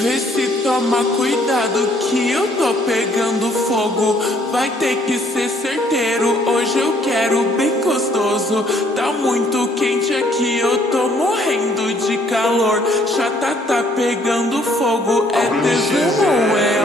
Vê se toma cuidado que eu tô pegando fogo. Vai ter que ser certeiro, hoje eu quero bem gostoso. Tá muito quente aqui, eu tô morrendo de calor. Chata tá pegando fogo, é tesão ou é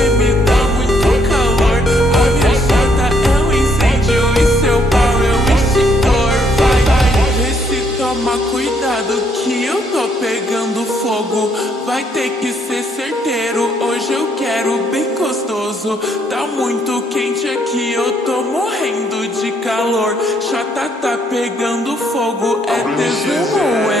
Toma cuidado que eu tô pegando fogo. Vai ter que ser certeiro. Hoje eu quero bem gostoso. Tá muito quente aqui, eu tô morrendo de calor. Chata tá pegando fogo. É tesão ou é?